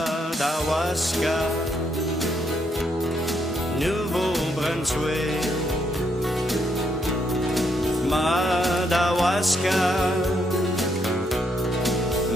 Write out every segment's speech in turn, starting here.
Madawaska, Nouveau-Brunswick, Madawaska,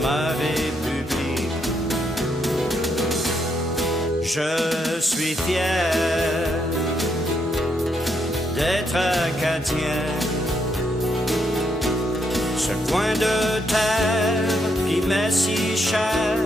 ma république. Je suis fier acadien. Ce coin de terre qui m'est si cher,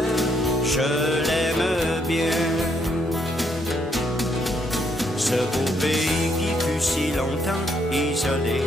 je l'aime bien. Ce beau pays qui fut si longtemps isolé,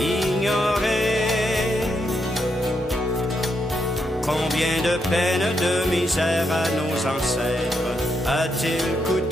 ignoré. Combien de peines, de misère à nos ancêtres a-t-il coûté?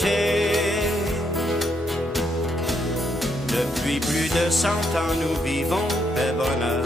Depuis plus de cent ans, nous vivons paix, bonheur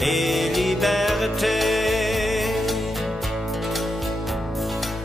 et liberté.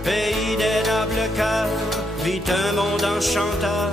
Pays des nobles cœurs, vit un monde enchanteur.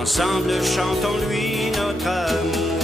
Ensemble, chantons-lui notre amour.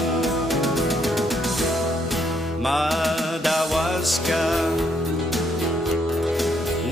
Madawaska,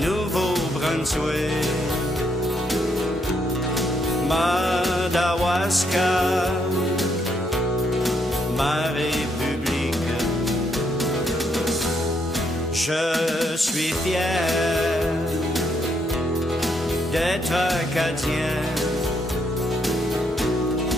Nouveau-Brunswick, Madawaska, Je suis fier d'être acadien.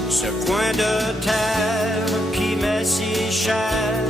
Ce coin de terre qui m'est si cher,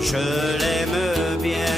je l'aime bien.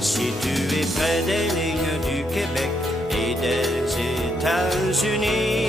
Situé près des lignes du Québec et des États-Unis,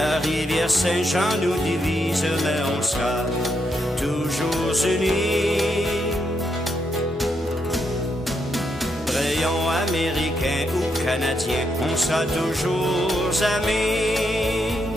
la rivière Saint-Jean nous divise, mais on sera toujours unis. Rayon américain ou canadien, on sera toujours amis.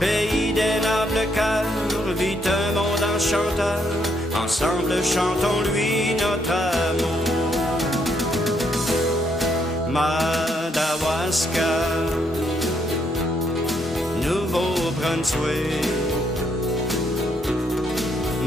Pays des nobles cœurs, vit un monde enchanteur. Ensemble, chantons-lui notre amour.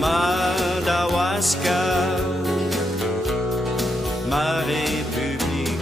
Madawaska, ma république.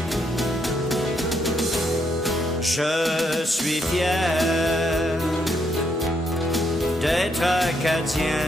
Je suis fier d'être acadien.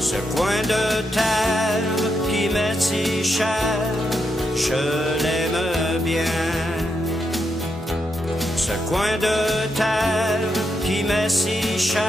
Ce coin de terre qui m'est si cher, je l'aime bien. Ce coin de terre qui m'est si cher,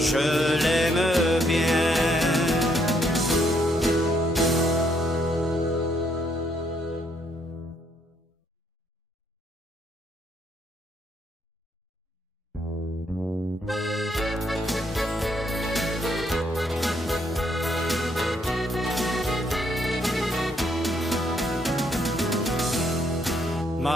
je l'aime bien.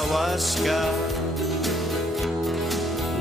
Madawaska,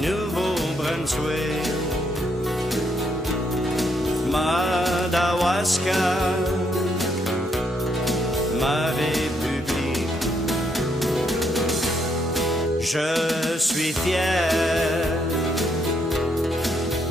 Nouveau-Brunswick, Madawaska, ma république. Je suis fier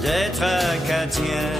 d'être acadien.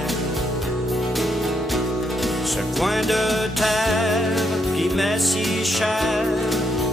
Ce coin de terre qui m'est si cher,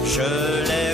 je l'aime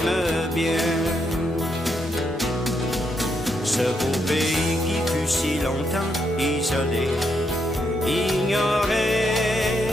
Ce beau pays qui fut si longtemps isolé, ignoré.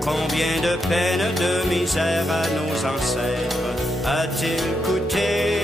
Combien de peines, de misère à nos ancêtres a-t-il coûté?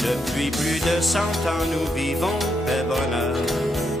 Depuis plus de cent ans, nous vivons paix, bonheur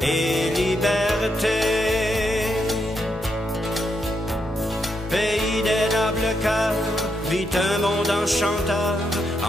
et liberté. Un monde enchanteur.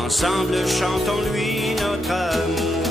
Ensemble, chantons-lui notre amour.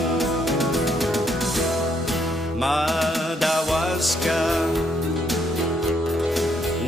Madawaska,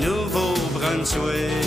Nouveau-Brunswick,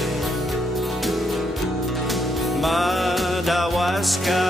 Madawaska,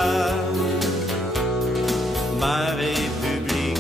ma république.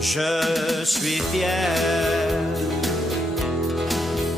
Je suis fier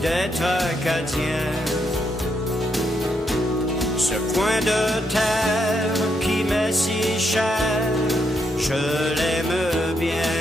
d'être acadien. Ce coin de terre qui m'est si cher, je l'aime bien.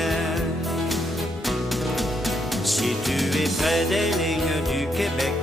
Si tu es près des lignes du Québec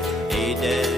et des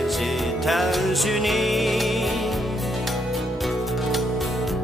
États-Unis,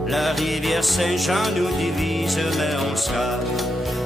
la rivière Saint-Jean nous divise, mais on sera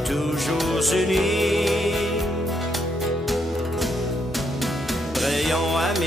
toujours unis.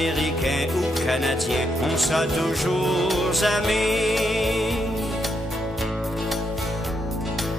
Américain ou canadien, on sera toujours amis.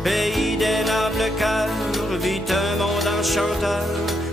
Pays des nobles cœurs, vit un monde enchanteur.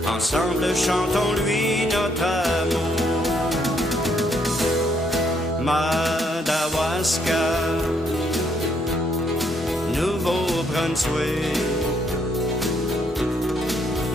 Ensemble chantons-lui notre amour. Madawaska, Nouveau-Brunswick,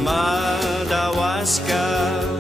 Madawaska, ma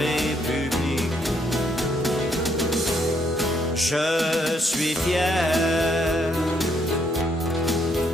république. Je suis fier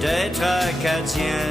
d'être acadien.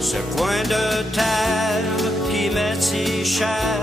Ce coin de terre qui m'est si cher,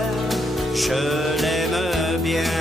je l'aime bien.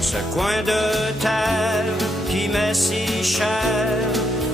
Ce coin de terre qui m'est si cher,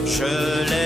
je l'aime